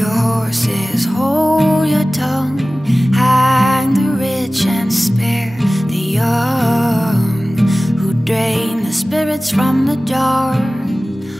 forces, hold your tongue. Hang the rich and spare the young. Who drain the spirits from the jar.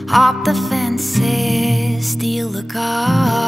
Hop the fences, steal the cars.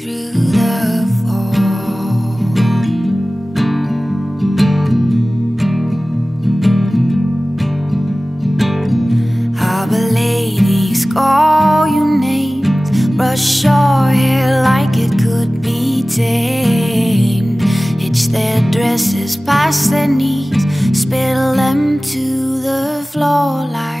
Call you names. Brush your hair like it could be tamed. Hitch their dresses past their knees. Spill them to the floor like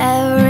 with